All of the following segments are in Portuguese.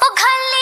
不可以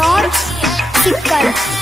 not fickle.